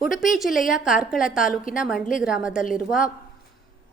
ಉಡುಪಿ ಜಿಲ್ಲೆಯ ಕಾರ್ಕಳ ತಾಲೂಕಿನ ಮಂಡ್ಲಿ ಗ್ರಾಮದಲ್ಲಿರುವ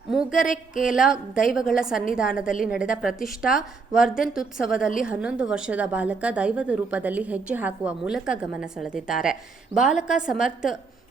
ಮೂಗರೆಕೇಲ ದೈವಗಳ ಸನ್ನಿಧಾನದಲ್ಲಿ ನಡೆದ ಪ್ರತಿಷ್ಠಾ ವರ್ಧಂತ್ಯುತ್ಸವದಲ್ಲಿ ಹನ್ನೊಂದು ವರ್ಷದ ಬಾಲಕ ದೈವದ ರೂಪದಲ್ಲಿ ಹೆಜ್ಜೆ ಹಾಕುವ ಮೂಲಕ ಗಮನ ಸೆಳೆದಿದ್ದಾರೆ. ಬಾಲಕ ಸಮರ್ಥ್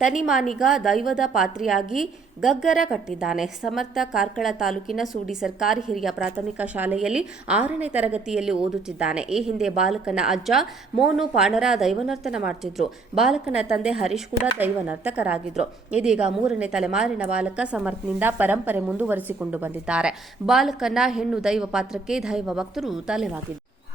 ತನಿಮಾನಿಗ ದೈವದ ಪಾತ್ರಿಯಾಗಿ ಗಗ್ಗರ ಕಟ್ಟಿದ್ದಾನೆ. ಸಮರ್ಥ ಕಾರ್ಕಳ ತಾಲೂಕಿನ ಸೂಡಿ ಸರ್ಕಾರಿ ಹಿರಿಯ ಪ್ರಾಥಮಿಕ ಶಾಲೆಯಲ್ಲಿ ಆರನೇ ತರಗತಿಯಲ್ಲಿ ಓದುತ್ತಿದ್ದಾನೆ. ಈ ಹಿಂದೆ ಬಾಲಕನ ಅಜ್ಜ ಮೋನು ಪಾಣರ ದೈವನರ್ತನ ಮಾಡ್ತಿದ್ರು. ಬಾಲಕನ ತಂದೆ ಹರೀಶ್ ಕೂಡ ದೈವನರ್ತಕರಾಗಿದ್ರು. ಇದೀಗ ಮೂರನೇ ತಲೆಮಾರಿನ ಬಾಲಕ ಸಮರ್ಥ್ನಿಂದ ಪರಂಪರೆ ಮುಂದುವರಿಸಿಕೊಂಡು ಬಂದಿದ್ದಾರೆ. ಬಾಲಕನ ಹೆಣ್ಣು ದೈವ ಪಾತ್ರಕ್ಕೆ ದೈವ ಭಕ್ತರು ತಲೆವಾಗಿದ್ದರು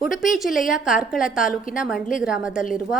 ಉಡುಪಿ ಜಿಲ್ಲೆಯ ಕಾರ್ಕಳ ತಾಲೂಕಿನ ಮಂಡ್ಲಿ ಗ್ರಾಮದಲ್ಲಿರುವ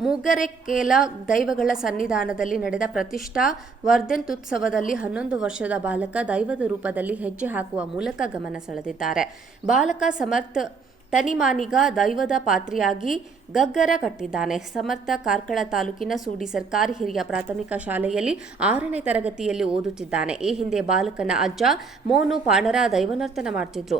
ಮೂಗರೆಕೇಲ ದೈವಗಳ ಸನ್ನಿಧಾನದಲ್ಲಿ ನಡೆದ ಪ್ರತಿಷ್ಠಾ ವರ್ಧಂತ್ಯುತ್ಸವದಲ್ಲಿ ಹನ್ನೊಂದು ವರ್ಷದ ಬಾಲಕ ದೈವದ ರೂಪದಲ್ಲಿ ಹೆಜ್ಜೆ ಹಾಕುವ ಮೂಲಕ ಗಮನ ಸೆಳೆದಿದ್ದಾರೆ. ಬಾಲಕ ಸಮರ್ಥ್ ತನಿಮಾನಿಗ ದೈವದ ಪಾತ್ರಿಯಾಗಿ ಗಗ್ಗರ ಕಟ್ಟಿದ್ದಾನೆ. ಸಮರ್ಥ ಕಾರ್ಕಳ ತಾಲೂಕಿನ ಸೂಡಿ ಸರ್ಕಾರಿ ಹಿರಿಯ ಪ್ರಾಥಮಿಕ ಶಾಲೆಯಲ್ಲಿ ಆರನೇ ತರಗತಿಯಲ್ಲಿ ಓದುತ್ತಿದ್ದಾನೆ. ಈ ಹಿಂದೆ ಬಾಲಕನ ಅಜ್ಜ ಮೋನು ಪಾಣರ ದೈವನರ್ತನ ಮಾಡ್ತಿದ್ರು.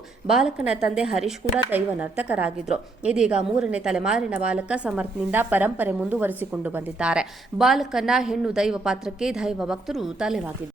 ಬಾಲಕನ ತಂದೆ ಹರೀಶ್ ಕೂಡ ದೈವನರ್ತಕರಾಗಿದ್ರು. ಇದೀಗ ಮೂರನೇ ತಲೆಮಾರಿನ ಬಾಲಕ ಸಮರ್ಥ್ನಿಂದ ಪರಂಪರೆ ಮುಂದುವರಿಸಿಕೊಂಡು ಬಂದಿದ್ದಾರೆ. ಬಾಲಕನ ಹೆಣ್ಣು ದೈವ ಪಾತ್ರಕ್ಕೆ ದೈವ ಭಕ್ತರು ತಲೆವಾಗಿದ್ದರು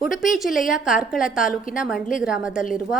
ಉಡುಪಿ ಜಿಲ್ಲೆಯ ಕಾರ್ಕಳ ತಾಲೂಕಿನ ಮಂಡ್ಲಿ ಗ್ರಾಮದಲ್ಲಿರುವ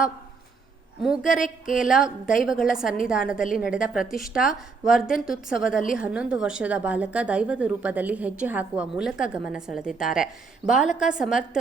ಮೂಗರೆಕೇಲ ದೈವಗಳ ಸನ್ನಿಧಾನದಲ್ಲಿ ನಡೆದ ಪ್ರತಿಷ್ಠಾ ವರ್ಧಂತ್ಯುತ್ಸವದಲ್ಲಿ ಹನ್ನೊಂದು ವರ್ಷದ ಬಾಲಕ ದೈವದ ರೂಪದಲ್ಲಿ ಹೆಜ್ಜೆ ಹಾಕುವ ಮೂಲಕ ಗಮನ ಸೆಳೆದಿದ್ದಾರೆ. ಬಾಲಕ ಸಮರ್ಥ್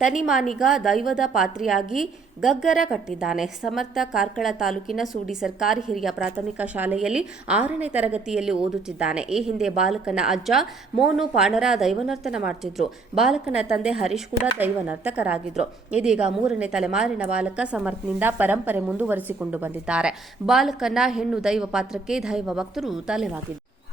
ತನಿಮಾನಿಗ ದೈವದ ಪಾತ್ರಿಯಾಗಿ ಗಗ್ಗರ ಕಟ್ಟಿದ್ದಾನೆ. ಸಮರ್ಥ ಕಾರ್ಕಳ ತಾಲೂಕಿನ ಸೂಡಿ ಸರ್ಕಾರಿ ಹಿರಿಯ ಪ್ರಾಥಮಿಕ ಶಾಲೆಯಲ್ಲಿ ಆರನೇ ತರಗತಿಯಲ್ಲಿ ಓದುತ್ತಿದ್ದಾನೆ. ಈ ಹಿಂದೆ ಬಾಲಕನ ಅಜ್ಜ ಮೋನು ಪಾಣರ ದೈವನರ್ತನ ಮಾಡ್ತಿದ್ರು. ಬಾಲಕನ ತಂದೆ ಹರೀಶ್ ಕೂಡ ದೈವನರ್ತಕರಾಗಿದ್ರು. ಇದೀಗ ಮೂರನೇ ತಲೆಮಾರಿನ ಬಾಲಕ ಸಮರ್ಥ್ನಿಂದ ಪರಂಪರೆ ಮುಂದುವರಿಸಿಕೊಂಡು ಬಂದಿದ್ದಾರೆ. ಬಾಲಕನ ಹೆಣ್ಣು ದೈವ ಪಾತ್ರಕ್ಕೆ ದೈವ ಭಕ್ತರು ತಲೆವಾಗಿದ್ದರು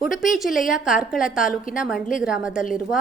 ಉಡುಪಿ ಜಿಲ್ಲೆಯ ಕಾರ್ಕಳ ತಾಲೂಕಿನ ಮಂಡ್ಲಿ ಗ್ರಾಮದಲ್ಲಿರುವ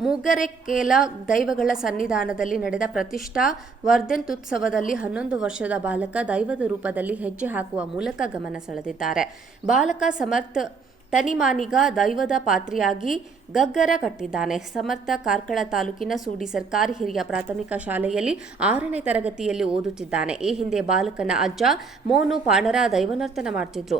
ಮೂಗರೆಕೇಲ ದೈವಗಳ ಸನ್ನಿಧಾನದಲ್ಲಿ ನಡೆದ ಪ್ರತಿಷ್ಠಾ ವರ್ಧಂತ್ಯುತ್ಸವದಲ್ಲಿ ಹನ್ನೊಂದು ವರ್ಷದ ಬಾಲಕ ದೈವದ ರೂಪದಲ್ಲಿ ಹೆಜ್ಜೆ ಹಾಕುವ ಮೂಲಕ ಗಮನ ಸೆಳೆದಿದ್ದಾರೆ. ಬಾಲಕ ಸಮರ್ಥ್ ತನಿಮಾನಿಗ ದೈವದ ಪಾತ್ರಿಯಾಗಿ ಗಗ್ಗರ ಕಟ್ಟಿದ್ದಾನೆ. ಸಮರ್ಥ ಕಾರ್ಕಳ ತಾಲೂಕಿನ ಸೂಡಿ ಸರ್ಕಾರಿ ಹಿರಿಯ ಪ್ರಾಥಮಿಕ ಶಾಲೆಯಲ್ಲಿ ಆರನೇ ತರಗತಿಯಲ್ಲಿ ಓದುತ್ತಿದ್ದಾನೆ. ಈ ಹಿಂದೆ ಬಾಲಕನ ಅಜ್ಜ ಮೋನು ಪಾಣರ ದೈವನರ್ತನ ಮಾಡ್ತಿದ್ರು.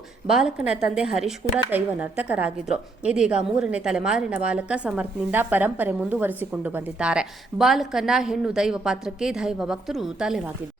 ಬಾಲಕನ ತಂದೆ ಹರೀಶ್ ಕೂಡ ದೈವನರ್ತಕರಾಗಿದ್ರು. ಇದೀಗ ಮೂರನೇ ತಲೆಮಾರಿನ ಬಾಲಕ ಸಮರ್ಥ್ನಿಂದ ಪರಂಪರೆ ಮುಂದುವರಿಸಿಕೊಂಡು ಬಂದಿದ್ದಾರೆ. ಬಾಲಕನ ಹೆಣ್ಣು ದೈವ ಪಾತ್ರಕ್ಕೆ ದೈವ ಭಕ್ತರು ತಲೆವಾಗಿದ್ದರು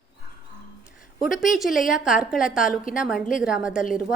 ಉಡುಪಿ ಜಿಲ್ಲೆಯ ಕಾರ್ಕಳ ತಾಲೂಕಿನ ಮಂಡ್ಲಿ ಗ್ರಾಮದಲ್ಲಿರುವ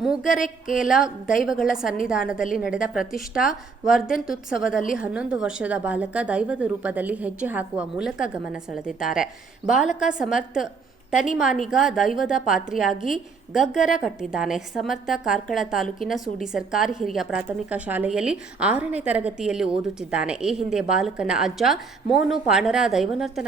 ಮೂಗರೆಕೇಲ ದೈವಗಳ ಸನ್ನಿಧಾನದಲ್ಲಿ ನಡೆದ ಪ್ರತಿಷ್ಠಾ ವರ್ಧಂತ್ಯುತ್ಸವದಲ್ಲಿ ಹನ್ನೊಂದು ವರ್ಷದ ಬಾಲಕ ದೈವದ ರೂಪದಲ್ಲಿ ಹೆಜ್ಜೆ ಹಾಕುವ ಮೂಲಕ ಗಮನ ಸೆಳೆದಿದ್ದಾರೆ. ಬಾಲಕ ಸಮರ್ಥ್ ತನಿಮಾನಿಗ ದೈವದ ಪಾತ್ರಿಯಾಗಿ ಗಗ್ಗರ ಕಟ್ಟಿದ್ದಾನೆ. ಸಮರ್ಥ ಕಾರ್ಕಳ ತಾಲೂಕಿನ ಸೂಡಿ ಸರ್ಕಾರಿ ಹಿರಿಯ ಪ್ರಾಥಮಿಕ ಶಾಲೆಯಲ್ಲಿ ಆರನೇ ತರಗತಿಯಲ್ಲಿ ಓದುತ್ತಿದ್ದಾನೆ. ಈ ಹಿಂದೆ ಬಾಲಕನ ಅಜ್ಜ ಮೋನು ಪಾಣರ ದೈವನರ್ತನ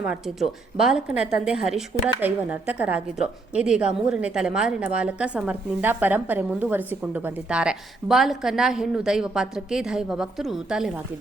ಮಾಡ್ತಿದ್ರು. ಬಾಲಕನ ತಂದೆ ಹರೀಶ್ ಕೂಡ ದೈವನರ್ತಕರಾಗಿದ್ರು. ಇದೀಗ ಮೂರನೇ ತಲೆಮಾರಿನ ಬಾಲಕ ಸಮರ್ಥ್ನಿಂದ ಪರಂಪರೆ ಮುಂದುವರಿಸಿಕೊಂಡು ಬಂದಿದ್ದಾರೆ. ಬಾಲಕನ ಹೆಣ್ಣು ದೈವ ಪಾತ್ರಕ್ಕೆ ದೈವ ಭಕ್ತರು ತಲೆವಾಗಿದ್ದಾರೆ